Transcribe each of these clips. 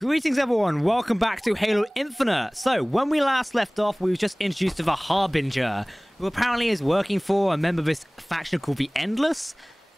Greetings everyone, welcome back to Halo Infinite. So, when we last left off, we were just introduced to the Harbinger, who apparently is working for a member of this faction called the Endless.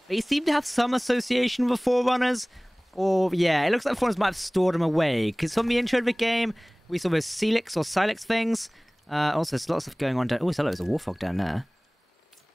They seem to have some association with Forerunners, or yeah, it looks like Forerunners might have stored them away, because from the intro of the game, we saw those Celix or Silex things. Uh, also, there's lots of going on down... Oh, hello, there's a Warthog down there.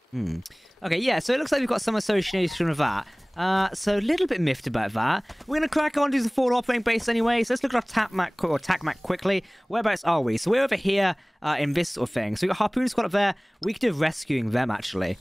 Hmm. Okay, yeah, so it looks like we've got some association with that. Uh, so a little bit miffed about that. We're going to crack on to the forward operating base anyway. So let's look at our tap map or tac map quickly. Whereabouts are we? So we're over here uh, in this sort of thing. So we got Harpoon Squad up there. We could do rescuing them, actually.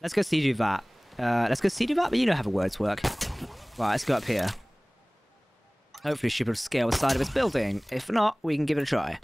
Let's go see do that. Uh, let's go see do that, but you know how the words work. Right, let's go up here. Hopefully she will scale the side of this building. If not, we can give it a try.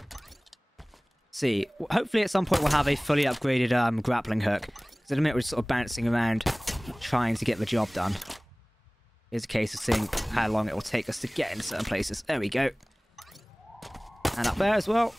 See, hopefully at some point we'll have a fully upgraded um, grappling hook. Because at the minute we're sort of bouncing around trying to get the job done. Here's a case of seeing how long it will take us to get into certain places. There we go. And up there as well.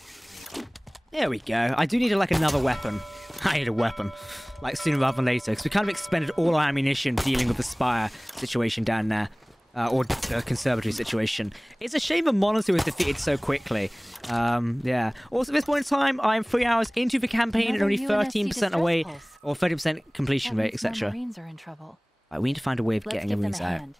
There we go. I do need like another weapon. I need a weapon. Like sooner rather than later. Because we kind of expended all our ammunition dealing with the Spire situation down there. Uh, or the conservatory situation. It's a shame the Monitor was defeated so quickly. Um, yeah. Also, at this point in time, I'm three hours into the campaign and only 13% away, or 30% completion rate, etc. Marines are in trouble. Right, we need to find a way of Let's getting the Marines out. hand.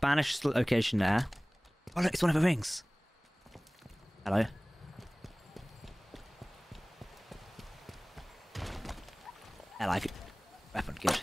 Banished location there. Oh, look, it's one of the rings. Hello. I like it. Weapon, good.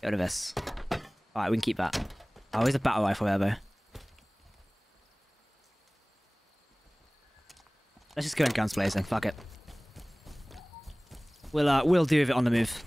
Get rid of this. Alright, we can keep that. Oh, here's a battle rifle there, though. Let's just go in guns blazing. Fuck it. We'll, uh, we'll deal with it on the move.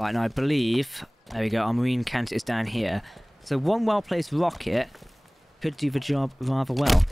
Right, now I believe... There we go, our marine counter is down here. So one well-placed rocket could do the job rather well.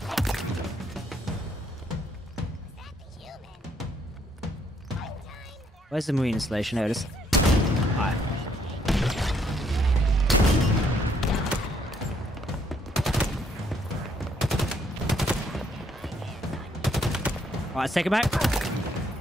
Where's the marine installation? Is. Alright. Alright, let's take it back.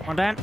One down.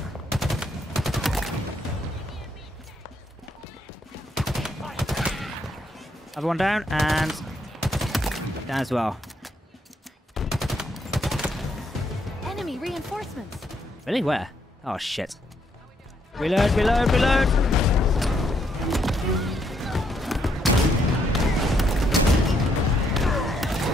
Other one down, and down as well. Enemy reinforcements. Really? Where? Oh, shit. Reload, reload, reload!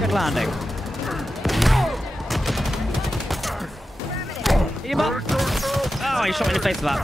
Good landing. Hit him up! Oh, he shot me in the face with that.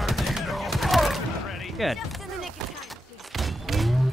Good. Just in the nick of time.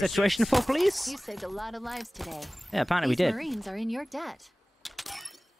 Situation for police? You saved a lot of lives today. Yeah, apparently we These did. Marines are in your debt.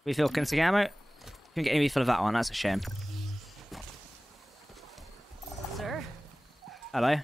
Refill Kinsig ammo. Couldn't get any refill of that one, that's a shame. Sir, Hello.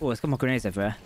Oh, it's got more grenades everywhere.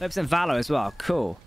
30% Valor as well. Cool.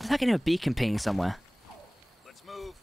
Is that getting a beacon ping somewhere? Let's move.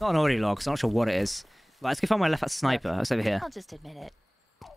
Not an audio log, so I'm not sure what it is. Right, let's go find my left that sniper. That's over here. I'll just admit it.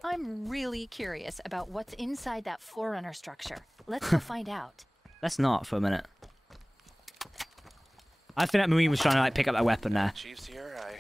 I'm really curious about what's inside that Forerunner structure. Let's go find out. Let's not for a minute. I think that Marine was trying to like pick up that weapon there. Chief's here. I.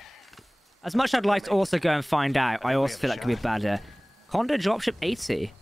As much as I'd like to also go and find out, I also feel that could be a bad idea. Condor dropship 80.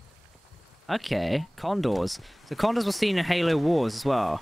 Okay, Condors. So Condors were seen in Halo Wars as well.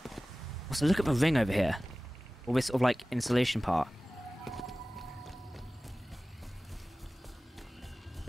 Also, look at the ring over here. All this sort of like insulation part.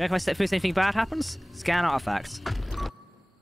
You reckon I step this, anything bad happens? Scan artifacts.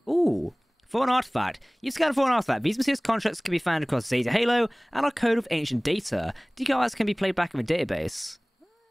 Ooh. For an artifact. You scan for an artifact. These mysterious contracts can be found across Zeta Halo and our code of ancient data. Decals can be played back in the database.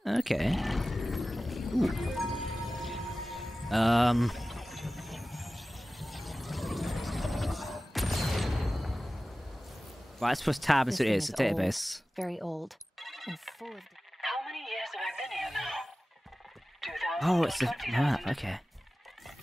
Okay. Ooh. Um. Right, let's push tab and This see what it is. old. database. Very old. And full of... Oh, it's the map. Okay.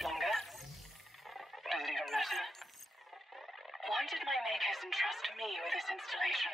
Longer? Does it even matter? Why did my makers entrust me with this installation?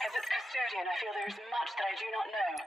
As its custodian, I feel there is much that I do not know.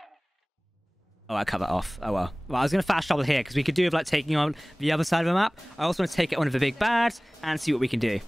Oh, I cut that off. Oh well. Well, I was gonna fast travel here because we could do with like taking on the other side of the map. I also want to take it one of the big bads and see what we can do.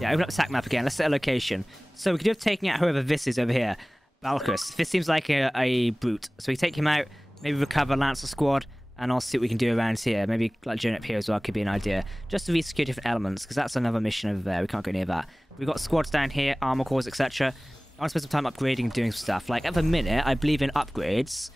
Yeah, open up the sack map again. Let's set a location. So we could do have taken out whoever this is over here. Valkyrus. This seems like a, a brute. So we take him out, maybe recover Lancer squad, and I'll see what we can do around here. Maybe like join up here as well could be an idea. Just to resecure different elements, because that's another mission over there. We can't go near that. We've got squads down here, armor cores, etc. I want to spend some time upgrading and doing stuff. Like, at the minute, I believe in upgrades.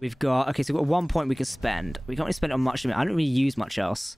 We've got... Okay, so we've got one point we can spend. We can't really spend it on much. I don't really use much else.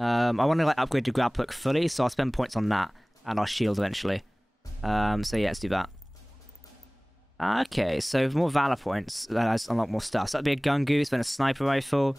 Um, I want to, like, upgrade the grab hook fully, so I'll spend points on that. And our shield eventually. Um, so yeah, let's do that. Okay, so more Valor points, that has lot more stuff. So that'd be a Gungoose, then a sniper rifle,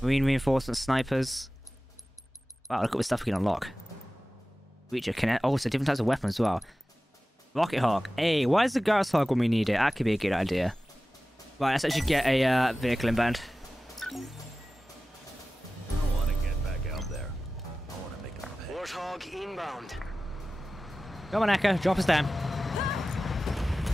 marine reinforcement snipers. Wow, look at the stuff we can unlock. Reacher connect. Oh, so different types of weapons as well. Rocket Hog. Hey, why is the Gauss Hog when we need it? That could be a good idea. Right, let's actually get a uh, vehicle inbound. I want to get back out there. I want to make a pay. Warthog inbound. Come on, Echo, drop us down.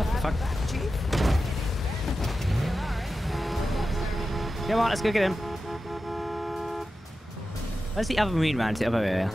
What the fuck? Come on, let's go get him. Where's the other marine round to the other area?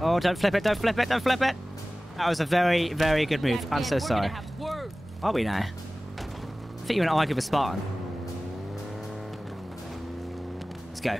Oh, don't flip it, don't flip it, don't flip it! That was a very, very good move. I'm so sorry. Are we now? I think you want to argue with Spartan. Let's go.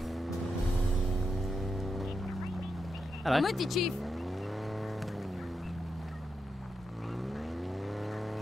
Hello. I'm with you, Chief.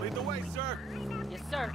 Lead the way, sir. Yes, sir.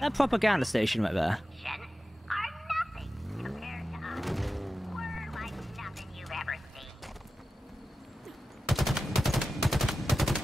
That propaganda station right there. are nothing compared to us. We're like nothing you've ever seen.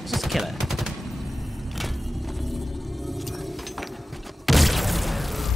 Let's just kill it.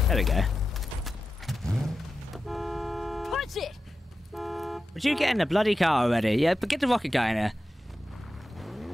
There we go. Punch it! Would you get in the bloody car already? Yeah, but get the rocket guy in here.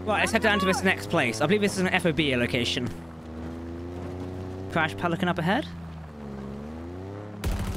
Right, let's head down to this next place. I believe this is an FOB location. Crash Pelican up ahead?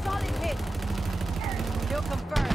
Solid hit. Kill confirmed.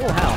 Oh, hell.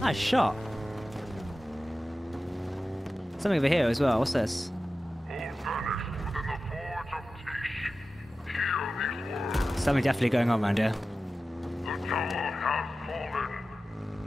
Nice shot. Something over here as well. What's this? Something definitely going on around here.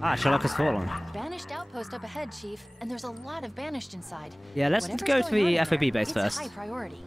Ah, Sherlock has fallen. Outpost up ahead, Chief, and there's a lot of banished inside. Yeah, let's Whatever's go to the FOB there, base first. high priority.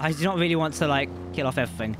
I do not really want to, like, kill off everything.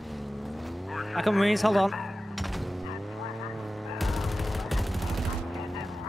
Back on Marines, hold on.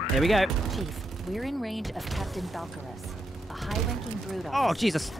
Here we go. Chief, we're in range of Captain Balcarus, a high-ranking Brute Oh. Jesus.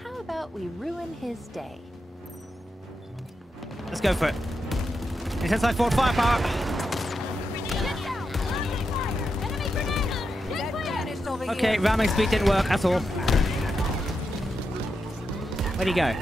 How about we ruin his day? Let's go for it. Intensify forward firepower. Banished over Okay, ramming speed didn't work at all. Where'd he go?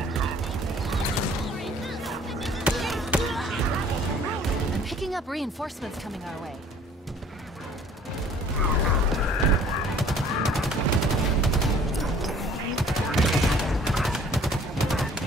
I'm picking up reinforcements coming our way.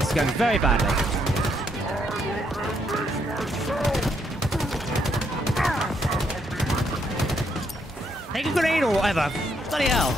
It's going very badly. Take a grenade or whatever. Bloody hell.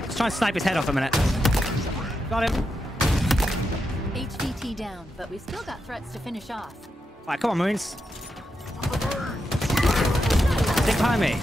Let's try and snipe his head off a minute. Got him. HVT down, but we still got threats to finish off. Right, come on, Marines. Stick behind me.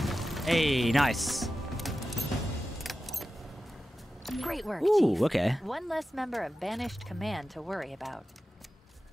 Hey, nice. Work, Ooh, Chief. okay. One less member of Banished Command to worry about.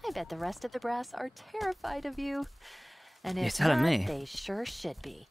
I bet the rest of the brass are terrified of you. And You're telling not, me. they sure should be.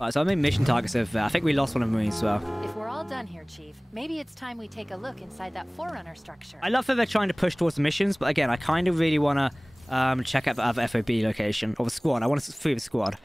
Alright, so I made mission targets of. Uh, I think we lost one of the Marines as well. If we're all done here, Chief, maybe it's time we take a look inside that Forerunner structure. I love that they're trying to push towards the missions, but again, I kind of really want to um, check out the other FOB location or the squad. I want to free the squad.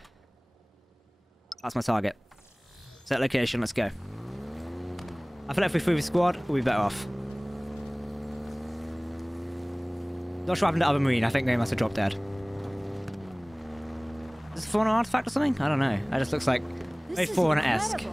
That's my target. Set location. Let's go. I feel like if we free the squad, we'll be better off. Not sure what happened to other marine. I think they must have dropped dead. Is it a Fauna artifact or something? I don't know. It just looks like very is Fauna-esque.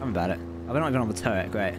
I'm about it. Oh, we're not even on the turret. Great.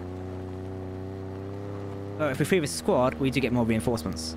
Oh, if we free the squad, we do get more reinforcements.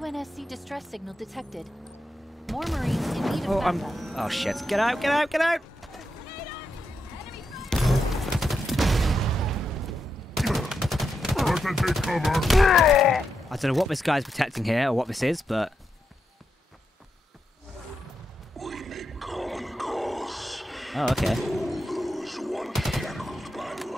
UNSC distress signal detected. More Marines in need of Oh, I'm. Oh shit! Get out! Get out! Get out! Doesn't take cover. I don't know what this guy's protecting here or what this is, but We make common cause. oh okay.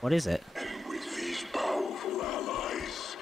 What is it? Allies.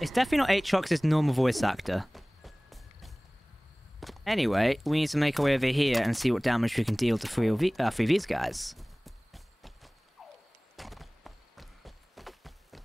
It's definitely not Atriox's normal voice actor. Anyway, we need to make our way over here and see what damage we can deal to three of, uh, three of these guys.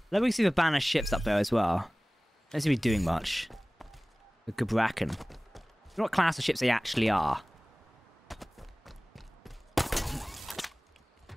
Let me see the banner ships up there as well. Don't seem to be doing much. The Gabrakan. What class of ships they actually are.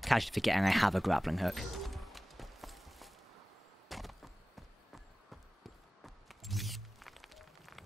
Casually forgetting I have a grappling hook.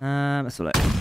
Um, let's have a look.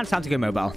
And time to go mobile.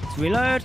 Let's reload.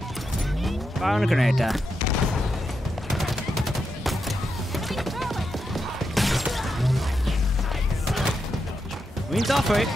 Fire on a grenade there. Marines operate.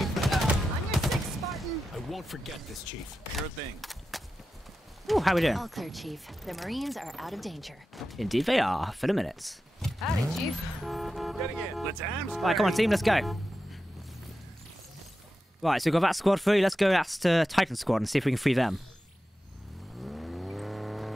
I won't forget this, Chief. Sure thing. Ooh, how we doing? All clear, Chief. The Marines are out of danger. Indeed they are, for the minutes. Howdy, Chief. Getting in. Let's Amsterdam. Right, come on, team, let's go. Right, so we've got that squad free. Let's go ask to Titan squad and see if we can free them.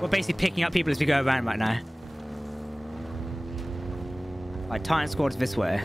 We're basically picking up people as we go around right now. Right, Titan squad's this way.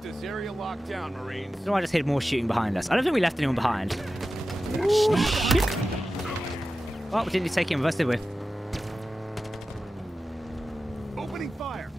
Keep this area locked down, Marines. So I just heard more shooting behind us. I don't think we left anyone behind. Ooh, shit. Well, we didn't take him with us, did we? Opening fire.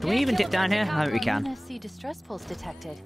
Can we even dip down here? I think we can. UNSC distress pulse detected.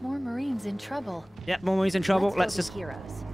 More Marines in trouble. Yep, more Marines in trouble. Let's, Let's just... heroes.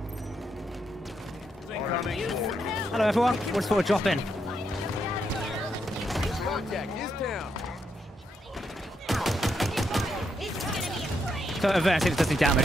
Incoming. Hello, everyone. What's for a drop in. Contact is down. So if it does any damage.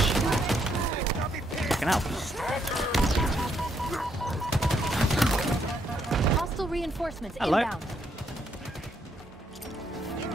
Fucking hell. Hostile reinforcements Hello. inbound.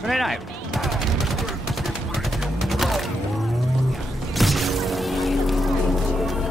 Grenade out.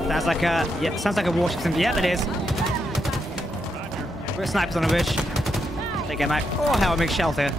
Sounds like a yeah, sounds like a warship symbol. Yeah, it is. We're snipers on a ridge. Take him out. Oh hell, a big shelter.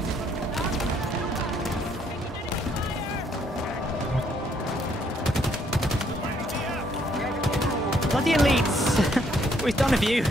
We've done a few. Is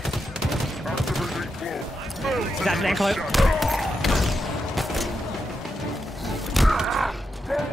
that an encloak?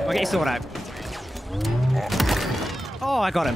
I'll get your sword out. Oh, I got him.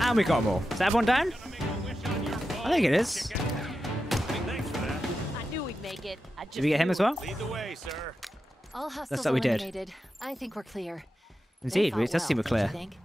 And we got more. Is that one down? I think it is. Did we get him as well? Lead the way, sir. All hostiles what we did. I think we're clear. Indeed, fought it does seem we're clear. you think?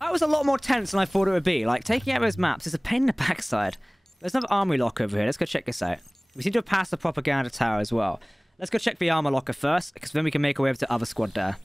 That was a lot more tense than I thought it would be. Like, taking out those maps is a pain in the backside. There's another armory locker over here. Let's go check this out. We seem to have passed the propaganda tower as well. Let's go check the armor locker first, because then we can make our way over to other squad there.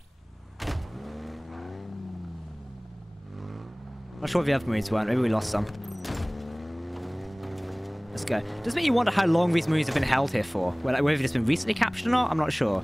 Not sure if the other marines weren't. Maybe we lost some. Let's go. Does make you wonder how long these marines have been held here for. Whether it's been recently captured or not, I'm not sure.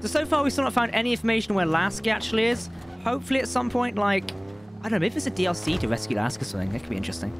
So, so far we've still not found any information where Lasky actually is. Hopefully at some point, like, I don't know, maybe there's a DLC to rescue Lasky or something. That could be interesting.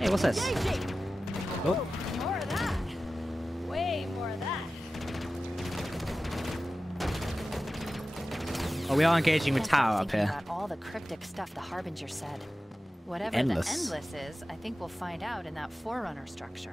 Hey, what's this? Oh, that. Way more of that. oh we are engaging with Tower up here. All the cryptic stuff the Harbinger said. Whatever Endless. the Endless is, I think we'll find out in that Forerunner structure.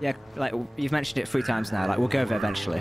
Yeah, like, you've mentioned it three times now. Like, we'll go there eventually.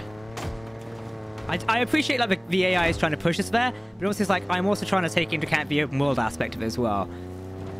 I, I appreciate, like, the, the AI is trying to push us there, but also it's like, I'm also trying to take into account the open world aspect of it as well.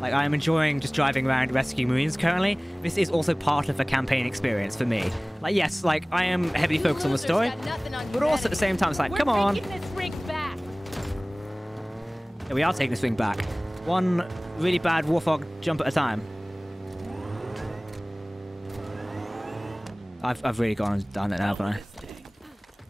Like, I am enjoying just driving around rescue Marines currently. This is also part of the campaign experience for me. Like, yes, like, I am heavily focused on the story, but also at the same time, it's like, come on. This ring back. Yeah, we are taking this thing back. One really bad Warthog jump at a time. I've, I've really gone and done it now, haven't I?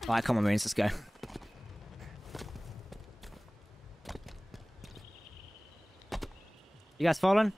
Alright, come on, Marines, let's go. You guys fallen?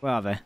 Where are they?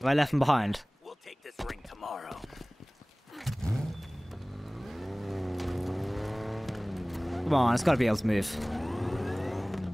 Have I left them behind? We'll take this ring tomorrow. Come on, it's got to be able to move.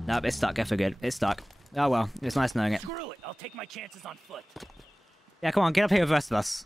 Nope, it's stuck. I figured. It's stuck. Oh well, it's nice knowing it. Screw it. I'll take my chances on foot. Yeah, come on, get up here with the rest of us.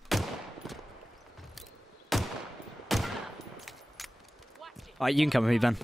Alright, you can come with me, Ben.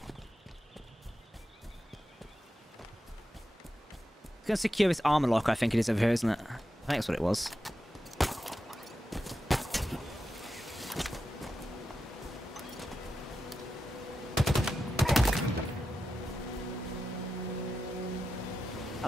It's gonna secure this armor lock, I think it is over here, isn't it? I think that's what it was.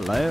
Hello.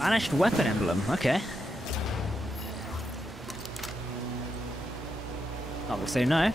Vanished weapon emblem, okay. I will say no.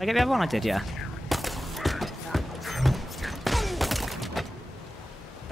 I get the other one I did, yeah.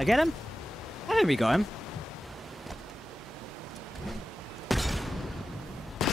Get him? I think we got him.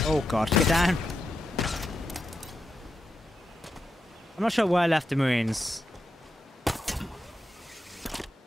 Oh god, get down. I'm not sure where I left the Marines.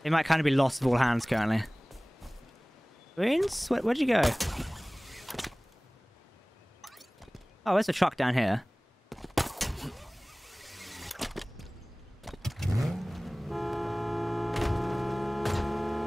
They might kind of be lost of all hands currently. Marines? Where, where'd you go? Oh, there's a truck down here.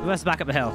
Let's back up the hill.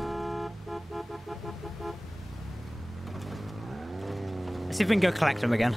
Let's see if we can go collect them again.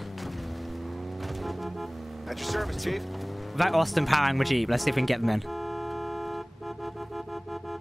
At your service, Chief. That Austin powering the Jeep, let's see if we can get them in.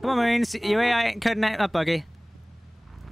Come on, Marines. You AI coding out that buggy.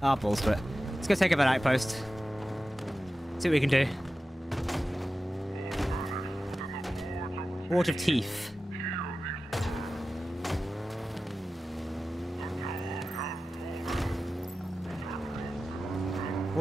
Ah, oh, balls for it. Let's go take over that outpost. See what we can do. Ward of Teeth.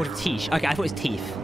Of Teeth. Okay, I thought it was Teeth.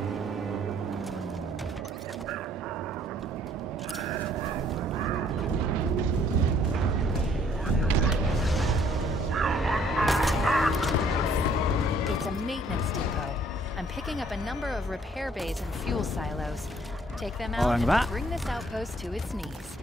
It's a maintenance depot. I'm picking up a number of repair bays and fuel silos. Take them out and that. bring this outpost to its knees.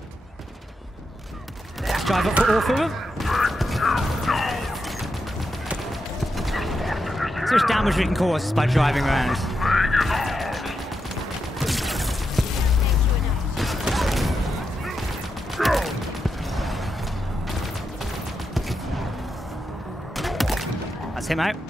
Drive up for all three of them. How much damage we can cause by driving around. That's him out. See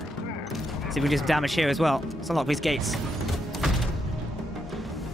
if we can just damage here as well. Let's unlock these gates.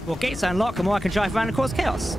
More gates I unlock, the more I can drive around and cause chaos.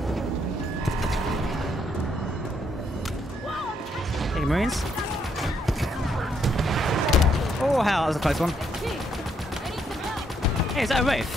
Hey, Marines. Hell, that was a close one. Hey, is that a Wraith?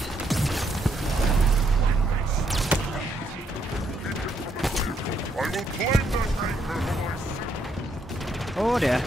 Oh, dear.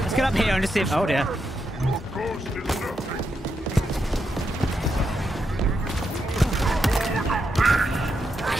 Let's get up here and just see if... Oh, dear.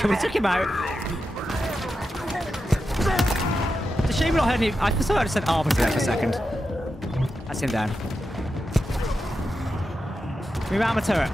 We took him out. It's a shame we're not heard any... I thought I just said arbiter there for a second. That's him down. Move out of my turret.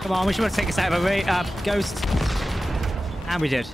Come on, we should want to take this out of a uh, ghost. And we did.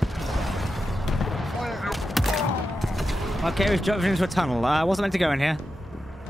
Okay, we've dropped into a tunnel. I uh, wasn't meant to go in here.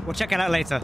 We'll check it out later.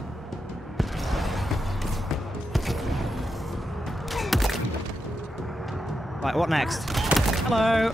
Right, what next? Hello.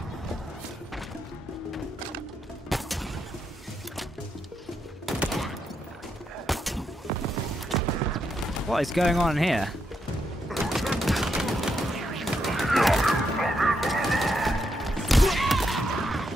What is going on here?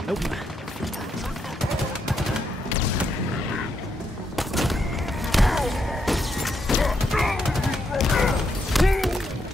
Nope.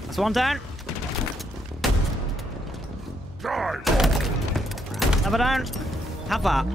That's one down. Another down. Have that.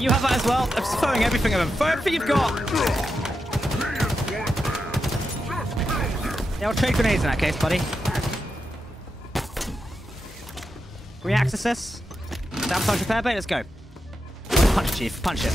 You have that as well. I'm just throwing everything at them. Throw everything you've got. Yeah, I'll trade grenades in that case, buddy. Can we access this? Sabotage repair bay? Let's go. Punch Chief. Punch it.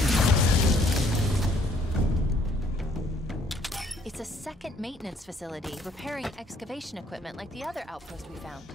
It's a second maintenance facility, repairing excavation equipment like the other outpost we found.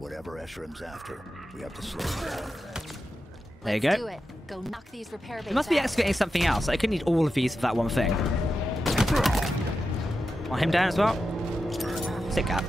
Whatever Escharum's after, we have to slow him down. There you go. do it. Go knock these repair bays It must be out. excavating something else. I could need all of these for that one thing. Want him down as well? Sick cat.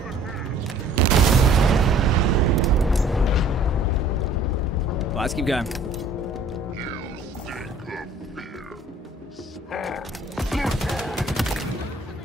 Right, let's keep going.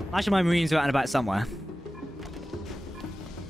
Imagine my marines are out and about somewhere.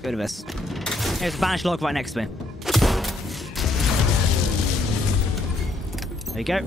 Go to this. There's a banished log right next to me. There you go.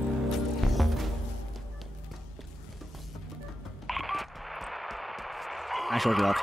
Banished log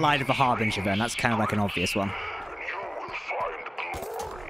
allied of the Harbinger then. That's kind of like an obvious one. you will find glory.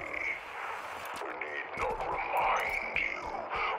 I need not remind you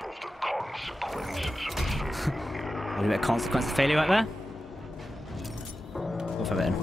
of the consequences of failure. A little bit of consequence of failure right there. Go for it in.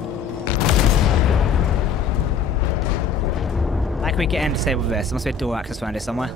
How can we get in to disable this? There must be a door access around here somewhere.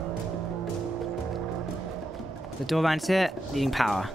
The door around here, needing power.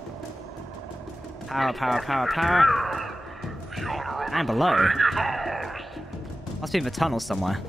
Power, power, power, power. And below. Must be in the tunnel somewhere.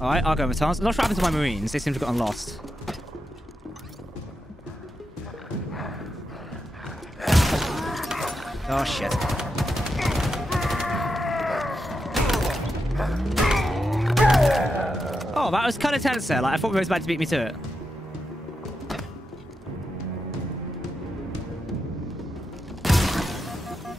Alright, I'll go in the tunnels. I'm not sure what happened to my marines. They seem to have gotten lost. Oh shit. Oh, that was kind of tense there. Like, I thought he was about to beat me to it.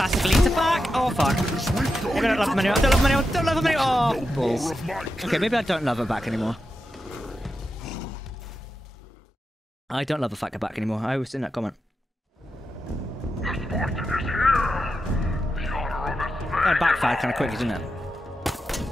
Classic elite attack. Oh, fuck. I don't love. I don't love anymore. Don't love anymore. Oh, balls. Okay, maybe I don't love her back anymore. I don't love the fact back anymore. I was in that comment. That backfired kind of quickly, didn't it?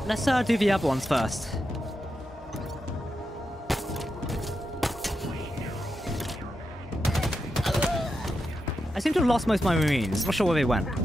Let's uh, do the other ones first. I seem to have lost most of my marines. Not sure where they went.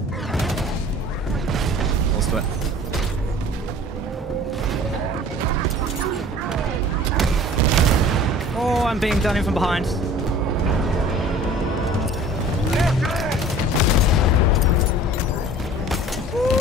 I'm being done in from behind. Ooh,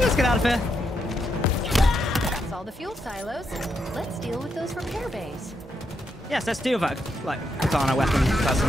let's get out of here. That's all the fuel silos. Let's deal with those repair bays. Yes, let's deal with that, like, katana weapon person.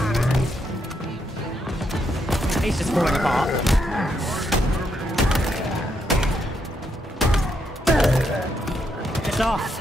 He's just falling apart. It's off.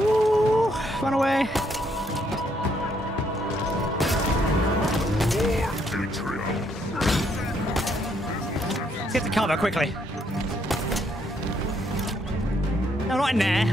Ooh, run away. Get to cover quickly. No, not in there.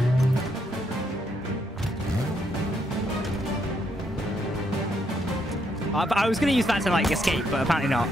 Uh, I, I was going to use that to, like, escape, but apparently not.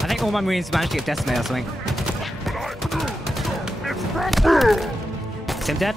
I think all my marines managed to get decimated or something. Him dead?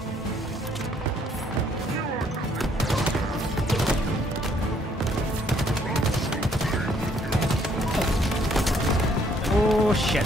Oh, shit.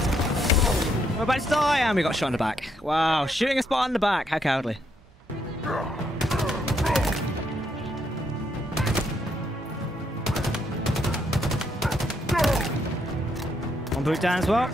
We're about to die, and we got shot in the back. Wow, shooting a spot in the back. How cowardly. One boot down as well.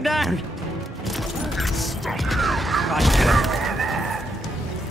Him down.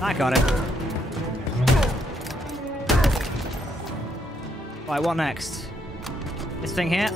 I got it. Right, what next? This thing here.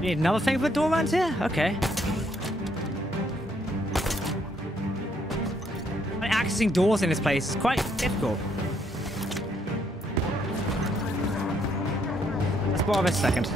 Need another thing for the door around here? Okay. Accessing doors in this place is quite difficult. Let's a second.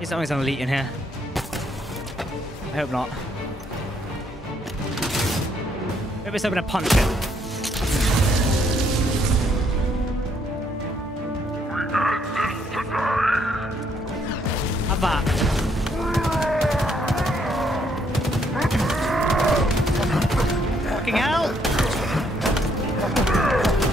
Is something's an elite in here? I hope not. Maybe it's open to punch it.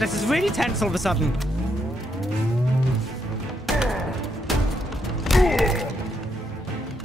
This is really tense all of a sudden.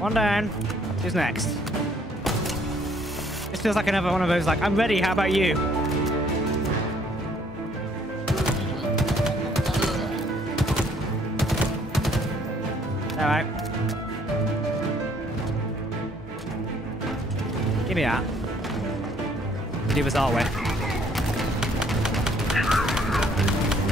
One down. Who's next? This feels like another one of those, like, I'm ready, how about you?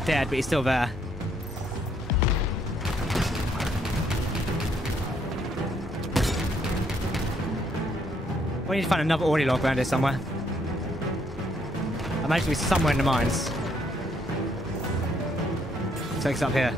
Not dead, but he's still there. We need to find another audio log around here somewhere. I imagine it's somewhere in the mines. Takes up here.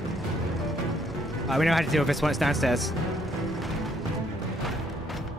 We know how to deal with this it's downstairs.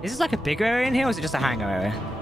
Is this like a bigger area in here, or is it just a hangar area?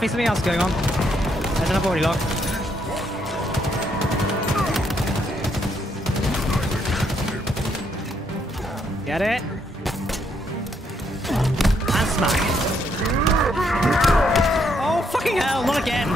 Definitely something else going on. There's another body log. Get it? And smack. Oh, fucking hell, not again.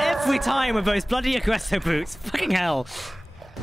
Every time with those bloody aggressor boots. Fucking hell.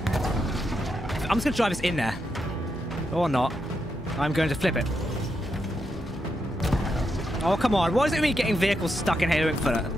I'm just going to drive this in there. Or not. I'm going to flip it. Oh, come on. What does it mean getting vehicles stuck in Halo Infinite?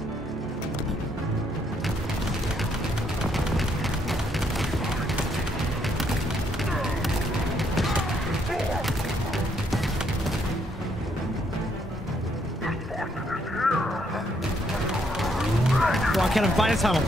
Go on, kill him. Find a tunnel.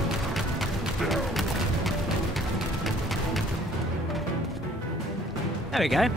There we go.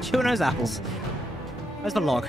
Chewing those apples. Where's the log?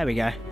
There we go.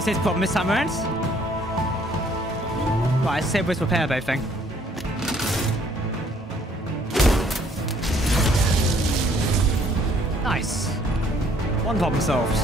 That solves his problem this time around. Right, save with repair both thing. Nice. One problem solved.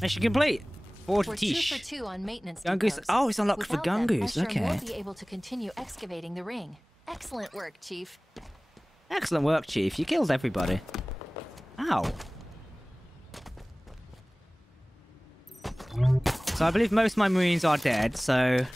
Mission complete. Forge We're two for Tish. two on maintenance. Depots. oh, it's unlocked for Without them, Gungoose, Escher okay. be able to continue excavating the ring. Excellent work, Chief. Excellent work, Chief. You killed everybody. Ow. So I believe most of my Marines are dead, so...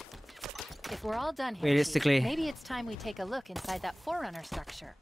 If we're all done here, Realistically- maybe it's time we take a look inside that Forerunner structure.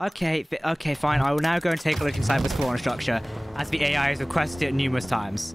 Okay, okay, fine. I will now go and take a look inside this Forerunner structure, as the AI has requested it numerous times.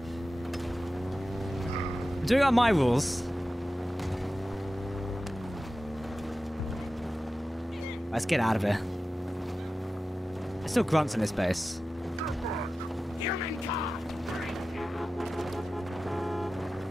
I'm doing it on my rules. Let's get out of here. There's still grunts in this base.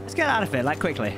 Let's get out of here, like, quickly.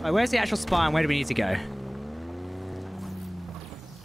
Right, where's the actual spy and where do we need to go?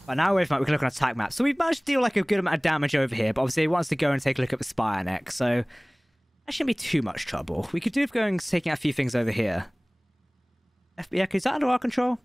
Right, now we're we can look on attack map. So we've managed to deal like a good amount of damage over here, but obviously he wants to go and take a look at the spire next, so that shouldn't be too much trouble. We could do with going taking out a few things over here. FBI, is that under our control?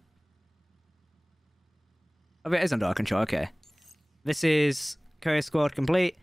Oh, it is under our control, okay. This is Courier Squad complete.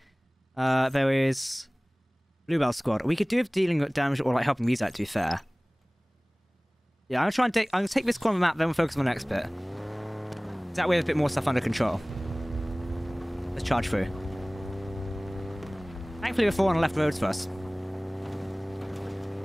Uh, there is Bluebell Squad. We could do with dealing with damage or like helping these out, to be fair. Yeah, I'm gonna try and take. I'm gonna take this corner map, then we'll focus on the next bit. That way, we have a bit more stuff under control. Let's charge through. Thankfully, we're four on the left roads for us.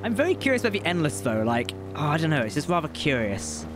I'm very curious about the endless though. Like, oh, I don't know. It's just rather curious.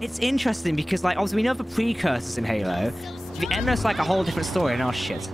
It's interesting because, like, obviously we know the precursors in Halo. The endless, like, a whole different story. And oh shit,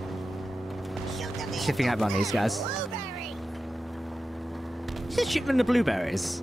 shifting out on these guys. Just shooting the blueberries.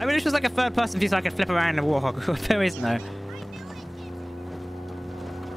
I mean, this was like a third-person view, so I could flip around and walk. there is no.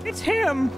It's him.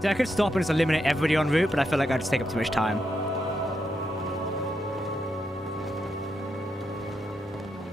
See, I could stop and just eliminate everybody en route, but I feel like I'd just take up too much time.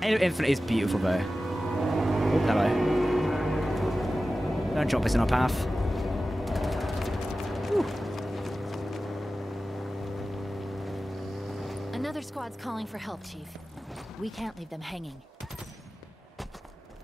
Halo Infinite is beautiful, though. Hello. Don't drop this in our path. Another squad's calling for help, Chief. We can't leave them hanging.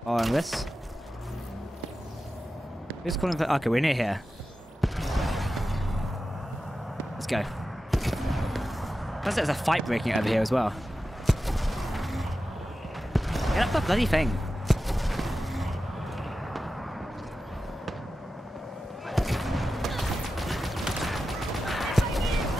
Oh, and this. Who's calling for... Okay, we're near here. Let's go. Plus there's a fight breaking out over here as well. Get up the bloody thing.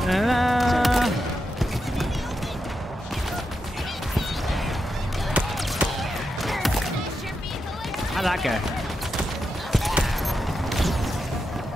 La-la. How'd that go?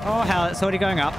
Oh hell, it's already going up.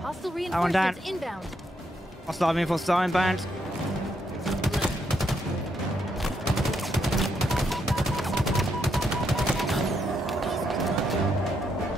Hostile one reinforcements down. inbound. Hostile reinforced Starring Band.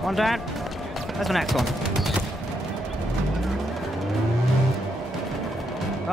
One down. Where's the next one?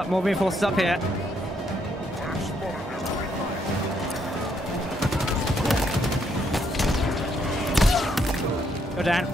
Oh, more reinforcements up here. Go down.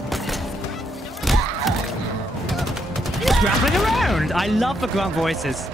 Grappling around. I love the grunt voices.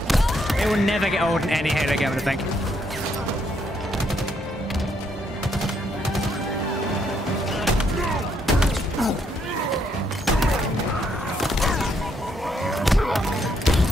They will never get old in any Halo game, I think.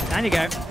Down you go.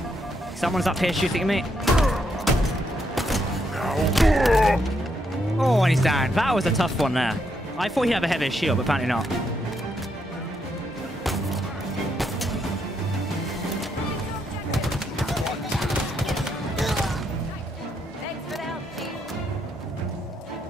Someone's up here shooting me. Oh, and he's down. That was a tough one there. I thought he'd have a heavier shield, but apparently not. Have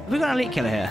we got an elite killer here?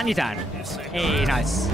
And you're down. Hey, nice.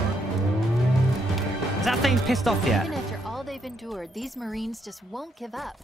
Is that thing pissed off yet? Even after all they've endured, these Marines just won't give up.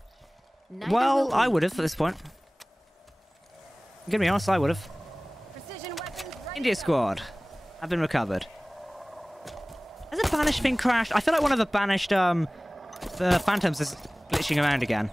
Neither Well, will I would have at this point. I'm gonna be honest, I would have. Precision weapons right India squad I've been recovered. Has a banished thing crashed? I feel like one of the banished um the phantoms is glitching around again.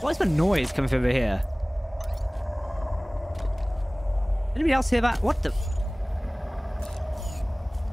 What is the noise coming from over here? Anybody else hear that? What the?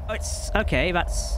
Oh, it's okay. That's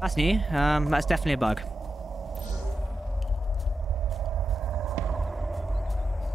that's new. Um, that's definitely a bug.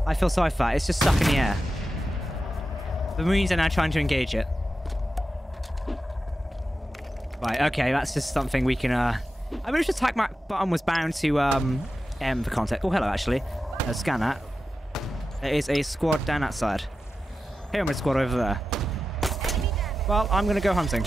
I feel sorry for that. It's just stuck in the air. The Marines are now trying to engage it. Right, okay, that's just something we can, uh... I wish the attack map button was bound to, um, M for contact. Oh, hello, actually. Let's scan that. There is a squad down that side. Pyramid squad over there. Well, I'm gonna go hunting.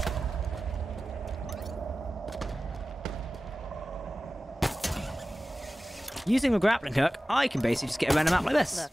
Using the grappling hook, I can basically just get around a map like this. Look,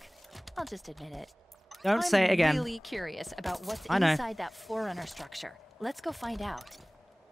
I'll just admit it. Don't I'm say it again. I'm really curious about what's inside that Forerunner structure. Let's go find out.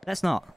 Let's not.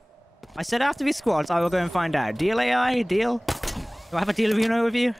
I said after these squads, I will go and find out. Deal AI? Deal? Do I have a deal of you know with you?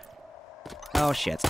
Oh shit.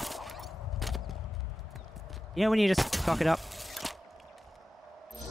You know when you just cock it up?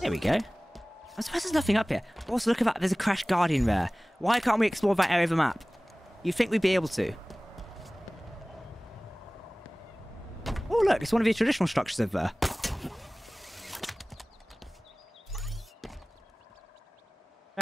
There we go. I'm surprised there's nothing up here. Also, look at that. There's a Crash Guardian there. Why can't we explore that area of the map? You think we'd be able to? Oh, look. It's one of the traditional structures over there.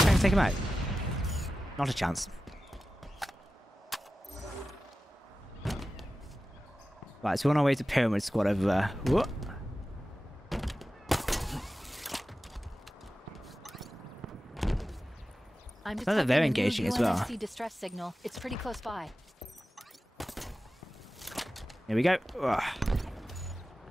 Okay, take him out. Not a chance. Right, so we're on our way to Pyramid Squad over there. What? I'm Sounds like they're detecting a new engaging as well. Distress signal. It's pretty close by. Here we go. Ugh.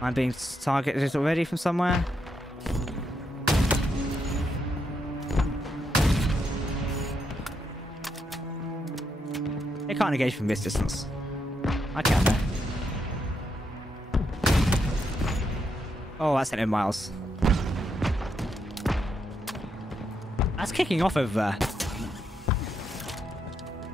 I'm being targeted already from somewhere. Can't engage from this distance. I can though. Oh, that's in miles. That's kicking off over there.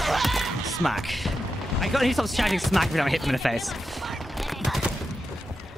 Uh, smack. I gotta stop shouting smack every time I hit them in the face.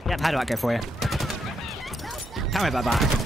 Yep, how do I go for you? Tell me about that.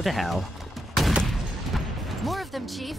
Go to hell. More of them, Chief.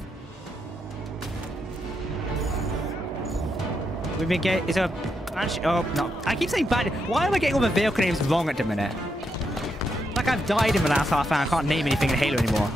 We've been getting. Is a. Actually, oh, no. I keep saying bad. Why am I getting all the vehicle names wrong at the minute? Like I've died in the last half hour. I can't name anything in Halo anymore.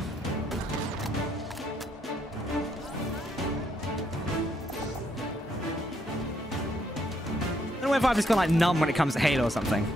I don't know if I've just gone like numb when it comes to Halo or something.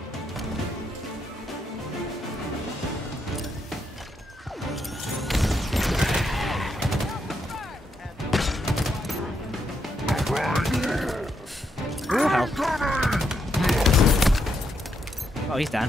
He's down.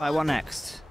Right, what next?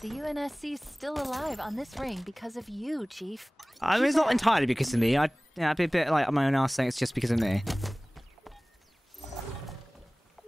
The UNSC's still alive on this ring because of you, Chief. I mean, it's not entirely because of me. I, yeah, I'd be a bit like on my own ass saying it's just because of me.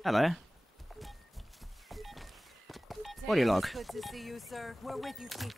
Hello. Audio log. Good to see you, sir. We're with you, Chief.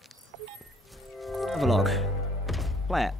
Have a log. Play it.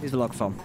Here's the log from.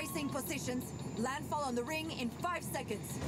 Racing positions. Landfall on the ring in five seconds.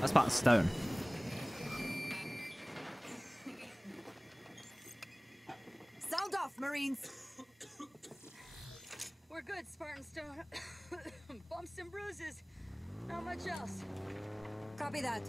That's about stone. Sound off, Marines. We're good, Spartan Stone. Bumps and bruises. Not much else. Copy that.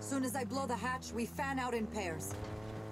Soon as I blow the hatch, we fan out in pairs.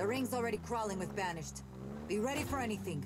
The ring's already crawling with Banished. Be ready for anything.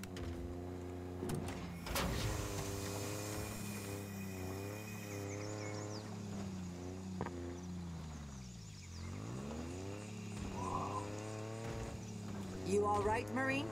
You all right, Marine?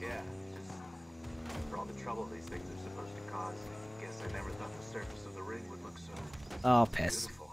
Yeah, just for all the trouble these things are supposed to cause. Guess I never thought the surface of the ring would look so Oh, piss. beautiful.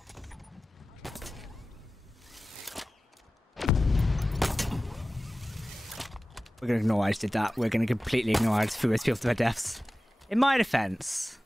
We're gonna ignore I just did that. We're gonna completely ignore I just threw those people to their deaths. In my defense,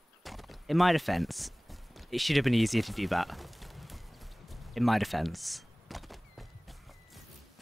in my defense, it should have been easier to do that. In my defense.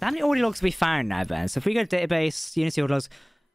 How many audio logs have we found now, Ben? So if we go to database, Unity audio logs,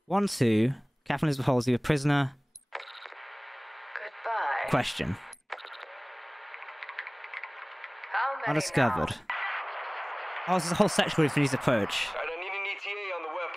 one, two, Catherine Elizabeth Halsey, a prisoner. Goodbye. Question. Undiscovered. Oh, there's a whole section with his approach. I don't need an ETA on the web.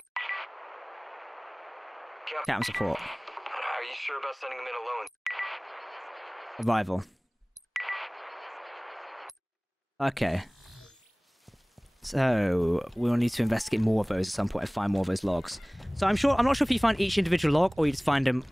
Cap, Captain support. are you sure about sending them in alone? Arrival. Okay. So we'll need to investigate more of those at some point and find more of those logs. So I'm sure I'm not sure if you find each individual log or you just find them.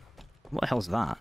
What the hell's that?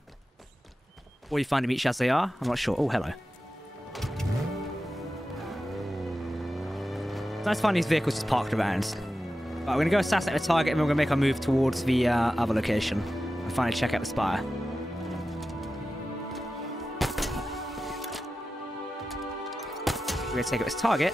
Or you find them each as they are. I'm not sure. Oh, hello. It's nice to find these vehicles just parked around. Right, we're gonna go assassinate the target and we're gonna make our move towards the uh, other location and finally check out the spire. We're gonna take out this target,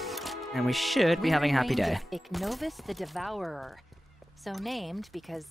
and we should be having a happy day. of Ignovis the Devourer. So named because,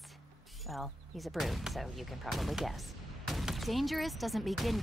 well, he's a brute, so you can probably guess. Dangerous doesn't begin.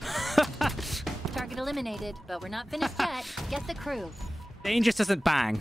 Target eliminated, but we're not finished yet. Get the crew. Dangerous doesn't bang.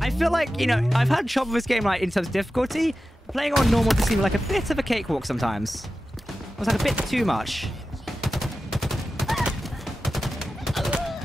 I feel like, you know, I've had trouble with this game, like, in terms of difficulty. Playing on normal just seemed like a bit of a cakewalk sometimes. It was like a bit too much.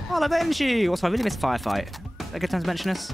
I'll avenge you! Also, I really missed Firefight. A good time to mention this?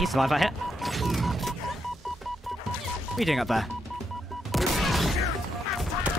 Alright, alive, I hit. What are you doing up there?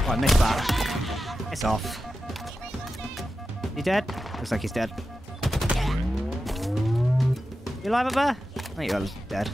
Oh, I missed that. It's off. He dead? Looks like he's dead. You alive up there? I think you're dead.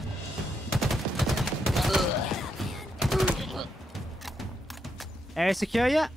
Area secure yet?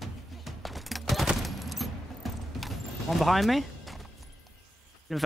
One behind me?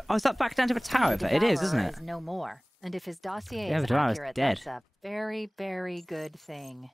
Oh, is that back down to the tower? But it is, isn't it? no more. And if his dossier Yeah, is the Devourer's accurate, dead. that's a very, very good thing.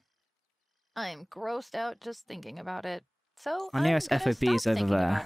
I'm grossed out just thinking about it. So Our I'm nearest gonna FOB is over there.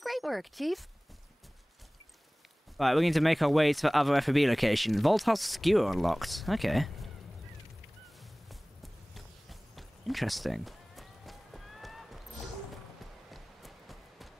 Great work, Chief. Right, we need to make our way to the other FOB location. Vault House Skewer unlocked. Okay. Interesting.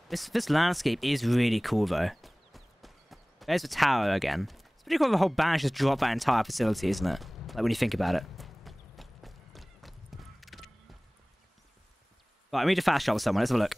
This this landscape is really cool though. There's the tower again. It's pretty cool the whole band just drop that entire facility, isn't it? Like when you think about it. Right, we need to fast travel somewhere. Let's have a look.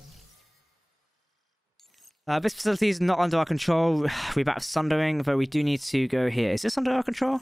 Uh, this facility is not under our control. We're to Sundering, though we do need to go here. Is this under our control?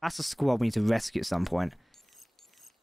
That's a squad we need to rescue at some point.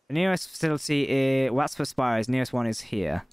The nearest facility is... Well, that's for Spires. Nearest one is here.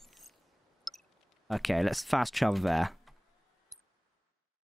Okay, let's fast travel there.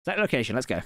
That location, let's go.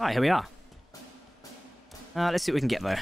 Alright, here we are. Uh, let's see what we can get though.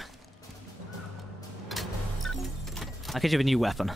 I could have a new weapon.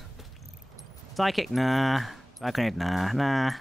Psychic, nah. Grenade, nah, nah.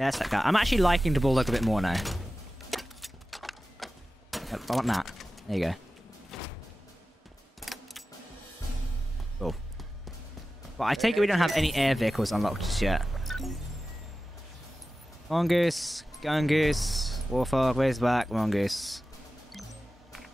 Yeah, that guy. I'm actually liking the bulldog a bit more now. Yep, I want that. There you go. Cool. Well, I take it we don't have any air vehicles unlocked just yet. Mongoose, Gungoose, Warthog, Razorback, Mongoose.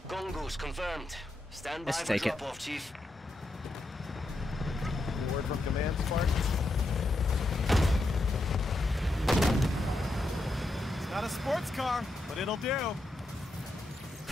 Gungoose confirmed. Stand by Let's for take it. off, Chief. Word from command, Spark? It's not a sports car, but it'll do.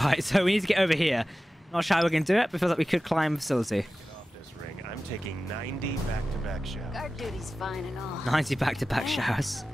Right, so we need to get over here. Not sure how we're going to do it, but feels like we could climb the facility. off this ring. I'm taking 90 back-to-back showers. Guard duty's fine and all. 90 back-to-back showers.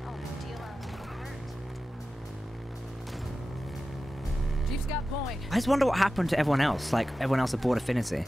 I just wonder what happened to everyone else, like everyone else aboard Affinity.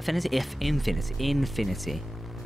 Affinity, if Infinity, Infinity.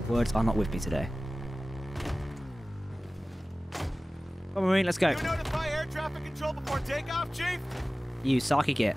Words are not with me today. Come on, Marine, let's go. You notify air traffic control before takeoff, Chief? You Saki git.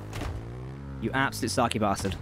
You absolute Saki bastard.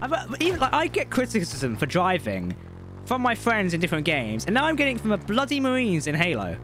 I've, uh, even like I get criticism for driving from my friends in different games, and now I'm getting it from the bloody Marines in Halo.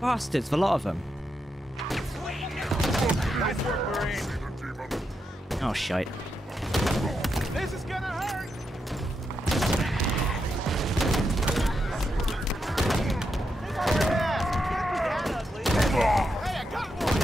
Bastards, a lot of them. Nice work, Marine. Oh shite. This is gonna hurt. Hey, I got one.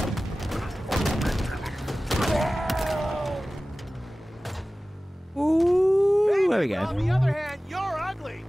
Ooh, there we go. On the other hand, you're ugly.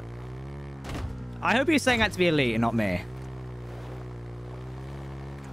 I hope you're saying that to be elite and not me.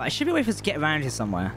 I should be a us to get around here somewhere.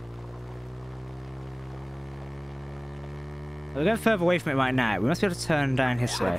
We're going further away from it right now. We must be able to turn down this way.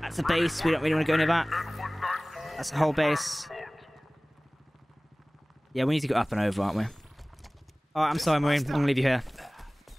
That's a base. We don't really want to go near that. That's the whole base. Yeah, we need to go up and over, aren't we? Alright, I'm sorry, Marine. I'm going to leave you here.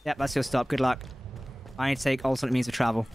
Yep, that's your stop. Good luck. I need to take alternate means of travel.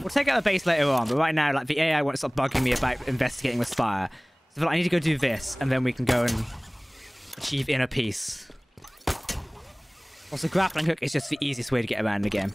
We'll take out the base later on, but right now, like, the AI won't stop bugging me about investigating with Spire. So I need to go do this, and then we can go and achieve inner peace. Also, grappling hook is just the easiest way to get around the game.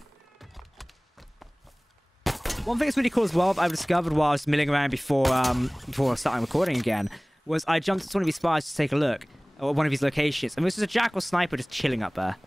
One thing that's really cool as well that I've discovered while I was milling around before um, before starting recording again was I jumped to one of these spires to take a look at one of these locations, and this was a jackal sniper just chilling up there.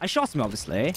I shot him, obviously.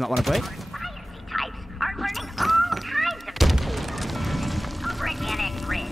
Not want to of Ridge.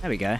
There we go.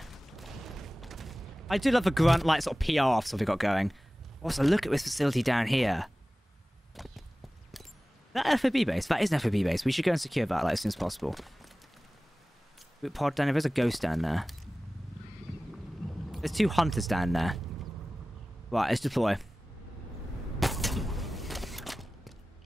I do love the grunt, like, sort of PR off stuff we got going. Also, look at this facility down here. That FOB base? That is an FOB base. We should go and secure that, like, as soon as possible. Pod down there. There's a ghost down there. There's two hunters down there. Right, let's deploy.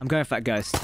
I'm going for that ghost.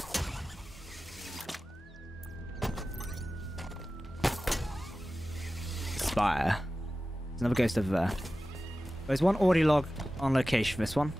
Spire. There's another ghost over there. There's one audio log on location for this one.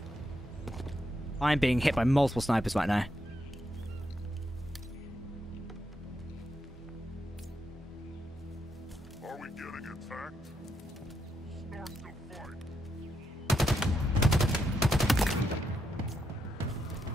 I'm being hit by multiple snipers right now.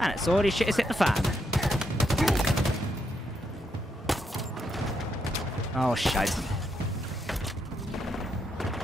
And it's already shit has hit the fan. Oh, shite.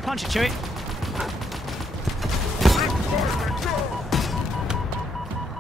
Punch it, Chewie.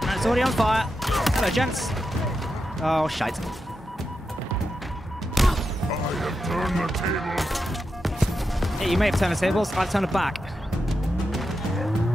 And it's already on fire. Hello, gents. Oh, shite. I have turned the tables. Yeah, you may have turned the tables. I've turned it back.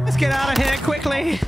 Let's get out of here quickly.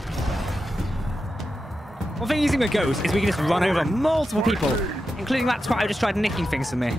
One thing using the ghost is we can just run over multiple people, including that twat who just tried nicking things from me.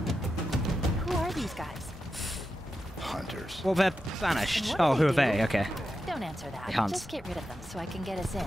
Who are these guys? Hunters. Well, they're banished. Oh, do who are they they? do? Okay. Don't answer that. They hunt. Just get rid of them so I can get us in.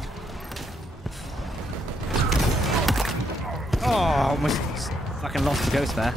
Oh, almost fucking lost the ghost there.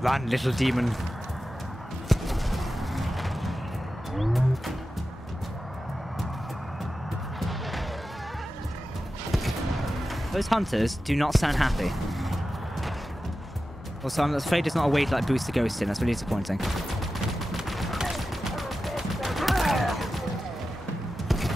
Run, little demon. Those hunters do not sound happy. Also, I'm afraid there's not a way to like boost the ghost in. That's really disappointing.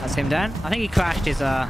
That's him down. I think he crashed his uh,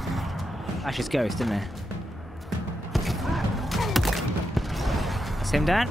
crashed his ghost, didn't he? That's him down.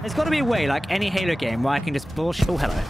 There's got to be a way, like any Halo game, where I can just bullshit. Oh, hello.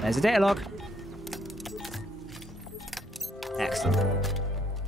There's a data log.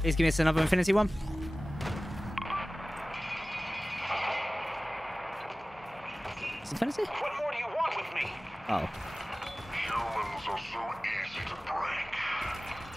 Please give me us another Infinity one. Is it Infinity? What more do you want with me? Oh. Humans are so easy to break.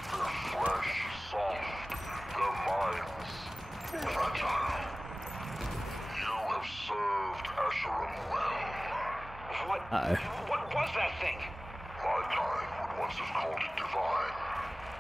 Their flesh soft, their minds fragile. You have served Asheron well. What? Uh-oh. What was that thing? My kind would once have called it divine.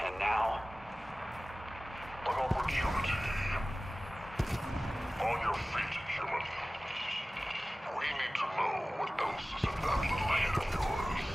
And now? An opportunity. On your feet, human. We need to know what else is in that little head of yours.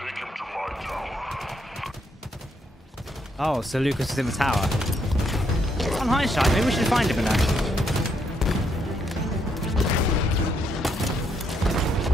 Take him to my tower. Oh, so Lucas is in the tower. On hindsight, maybe we should find him in there.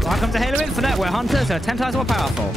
Welcome to Halo Infinite, where hunters are ten times more powerful.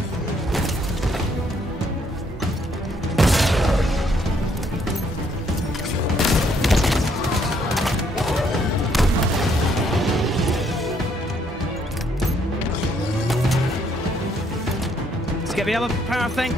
The other power thing.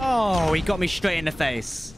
Oh, he got me straight in the face.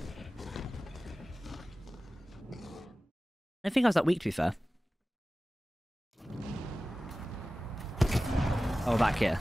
I think I was that weak, to be fair. Oh, back here.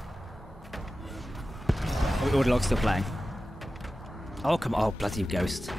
Oh, the log's still playing. Oh, come on. Oh, bloody ghost.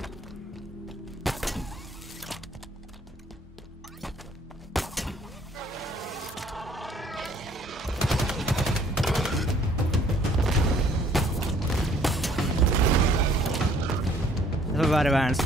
Never right around.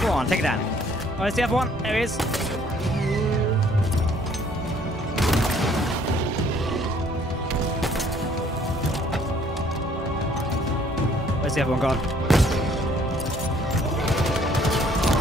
Go on, take it down. Oh, there's the other one. There he is. Where's the other one gone?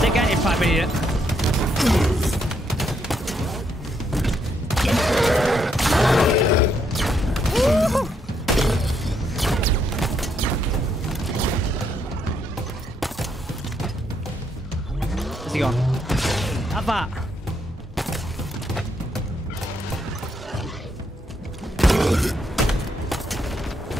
Take out your pipe,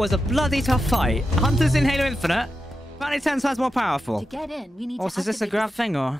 was a bloody tough fight. Hunters in Halo Infinite. Apparently 10 times more powerful. To get in, we need Oh, to so is this a activate grab thing or?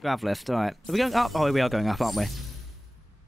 Grab lift, alright. Are we going up? Oh, we are going up, aren't we?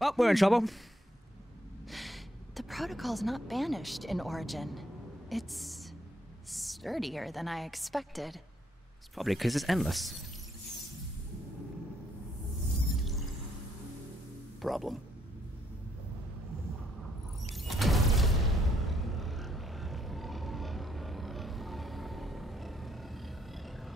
Oh, we're in hmm. trouble. The protocol's not banished in Origin. It's sturdier than I expected. It's probably because it's endless. Problem.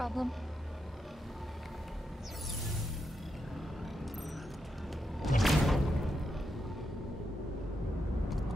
Problem.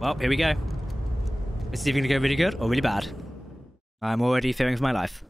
Well, here we go. This is either going to go really good or really bad. I'm already fearing for my life.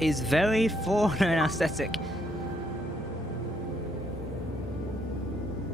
Is very foreign and aesthetic.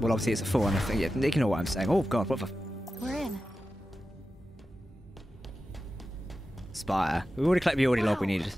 Well, obviously it's a foreign thing. Yeah, you know what I'm saying. Oh god, what the We're in. spire? We already collected the already log we needed.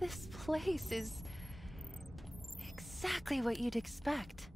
This place is exactly what you'd expect.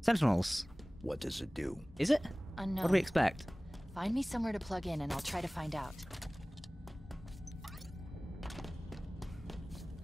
Sentinels. What does it do? Is it? Unknown. What do we expect? Find me somewhere to plug in and I'll try to find out.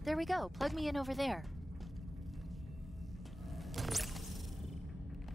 There we go. Plug me in over there.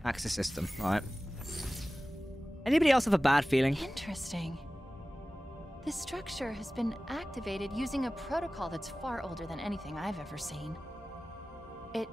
Access system. Alright. Anybody else have a bad feeling? Interesting. This structure has been activated using a protocol that's far older than anything I've ever seen. It...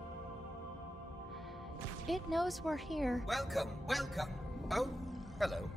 It knows we're here. Welcome, welcome. Oh, hello.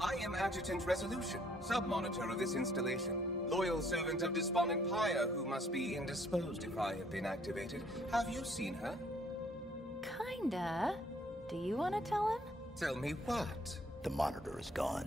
I am Adjutant Resolution, sub-monitor of this installation. Loyal servant of Despondent Pyre, who must be indisposed if I have been activated. Have you seen her? Kinda. Do you want to tell him? Tell me what? The monitor is gone.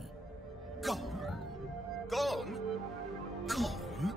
Gone? Gone? Gone?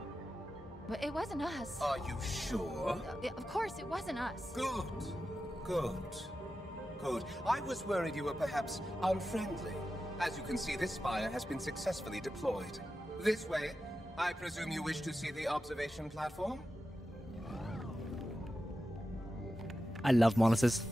But it wasn't us. Are you sure? Uh, Of course, it wasn't us. Good. Good. Good. I was worried you were perhaps unfriendly. As you can see, this spire has been successfully deployed. This way. I presume you wish to see the observation platform? I love monitors.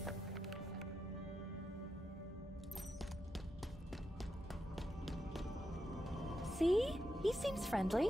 See? He seems friendly.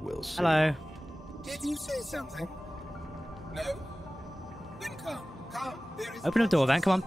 We'll see. Hello. Did you say something? No? Then come. Come. There is Open the door then, come on.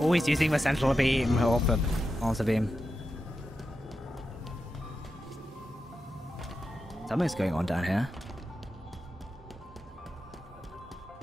Always using the central beam or the monster beam. Something's going on down here.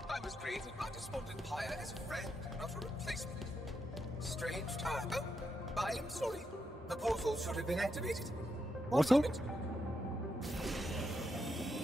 I was created by Despondent Pyre as a friend, not a replacement. Strange time. Oh, I am sorry. The portal should have been activated. One Portal?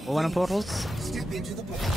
one of portals? Step into the portal.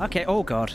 Okay, oh god.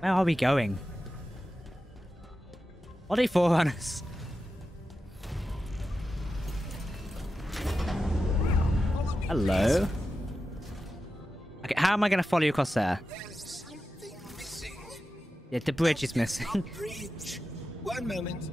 Where are we going? What are they forerunners? Hello? Okay, how am I gonna follow you across there? Yeah, the bridge is missing. Bridge. One moment.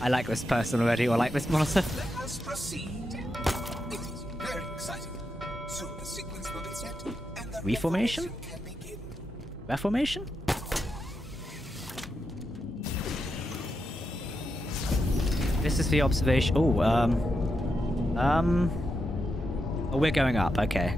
I like this person already, or I like this monster. Let us proceed. It is very exciting. Soon the sequence will be set, and the Reformation? Reformation? This is the observation. Oh, um. Um. Oh, we're going up. Okay.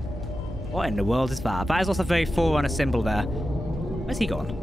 What in the world is that? That is also a very forerunner symbol there. Where's he gone?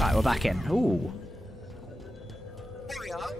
Right, we're back in. Ooh. Here we are.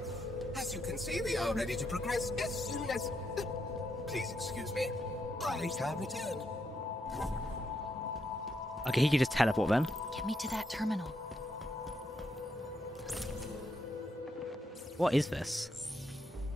As you can see, we are ready to progress as soon as. Please excuse me. I shall return. Okay, he can just teleport then. Get me to that terminal. What is this?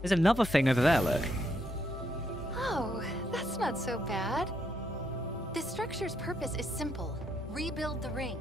There's another thing over there, look. That's not so bad. This structure's purpose is simple. Rebuild the ring.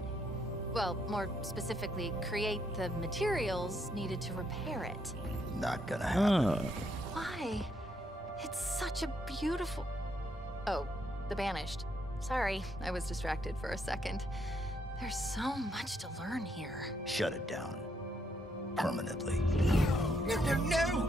Well, more specifically, create the materials needed to repair it. Not gonna happen. Oh. Why? It's such a beautiful... Oh, the Banished. Sorry, I was distracted for a second. There's so much to learn here. Shut it down. Permanently. No, no, no!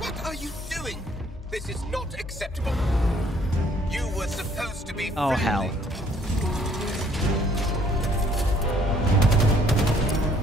What are you doing? This is not acceptable. You were supposed to be Oh, friendly. hell.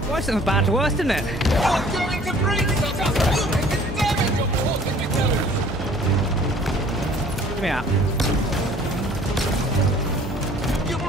Why is it bad to worse, isn't it? You're going to break us up! Look damage you're causing with those! Give me that.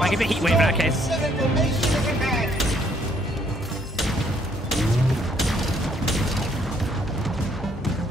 I give it heat wave in that case. The information of the man.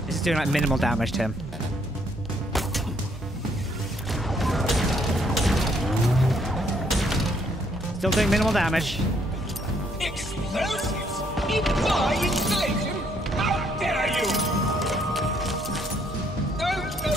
This is doing like minimal damage to him. Still doing minimal damage. Explosives? In my installation? How dare you!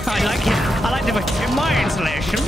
I like it. I like the in my installation.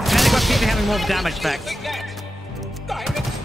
And they've got people having more damage effect.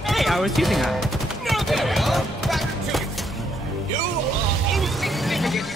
Hey, I was using that. no, there we are. Back to it. You are insignificant.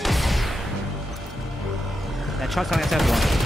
Yeah, try something else everyone.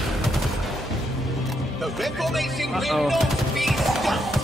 Reformation Uh-oh. will not be stopped.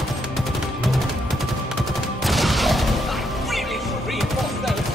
I really should reinforce those.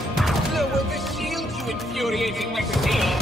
Lower the shield, you infuriating machine.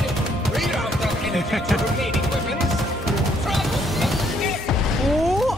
Reroute that energy to remaining weapons. Trouble. Ooh,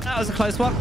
that was a close one.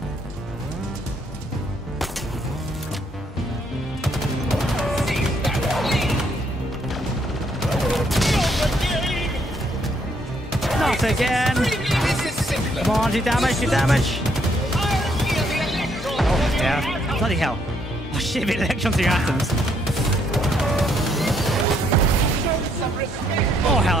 Oh, hell.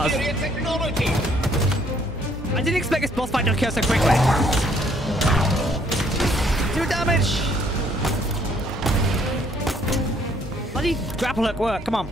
I didn't expect this boss fight to occur so quickly. Two damage. Bloody grapple hook work. Come on.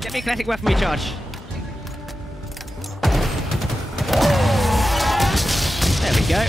Get me a kinetic weapon recharge. There we go.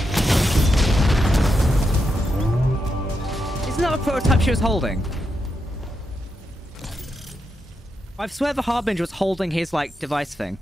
Isn't that a prototype she was holding? I swear the Harbinger was holding his, like, device thing.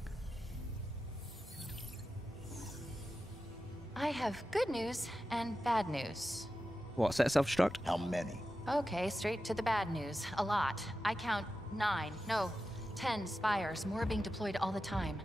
I have good news and bad news. What, set self-destruct? How many? Okay, straight to the bad news. A lot. I count nine, no, ten spires, more being deployed all the time.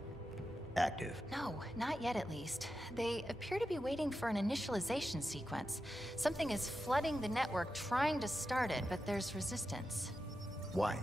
Active. No, not yet at least. They appear to be waiting for an initialization sequence. Something is flooding the network trying to start it, but there's resistance. Why?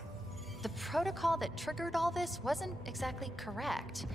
The protocol that triggered all this wasn't exactly correct.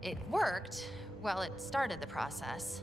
It worked, well, it started the process.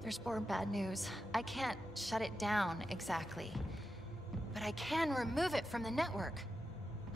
There's more bad news. I can't shut it down exactly. But I can remove it from the network.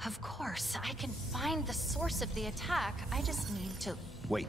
Of course, I can find the source of the attack. I just need to... Wait.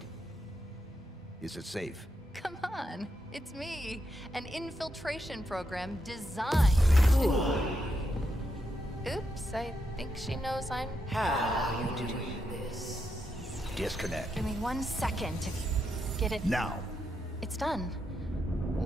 Is it safe? Come on, it's me. An infiltration program designed to... Oops, I think she knows I'm... How are you doing this? Disconnect. Give me one second to get it... Now. It's done.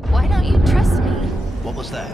Why don't you trust me? What was that?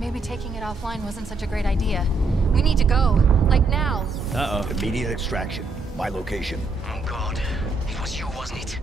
Maybe taking it offline wasn't such a great idea. We need to go. Like now. Uh-oh. Immediate extraction. My location. Oh god. It was you, wasn't it?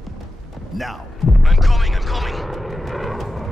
Now. I'm coming, I'm coming.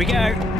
Here we go.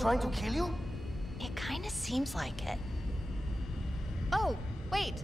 Trying to kill you? It kind of seems like it. Oh, wait.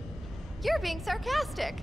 You're being sarcastic.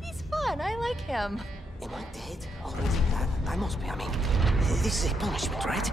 He's fun. I like him. Am I dead already? I, I must be. I mean, this is a punishment, right?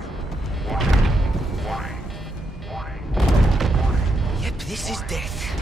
Yep, this is death.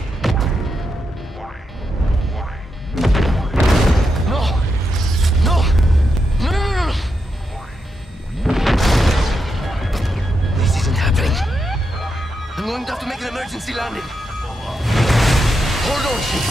I'm going to have to make an emergency landing. Hold on, Chief.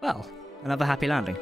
Well, another happy landing.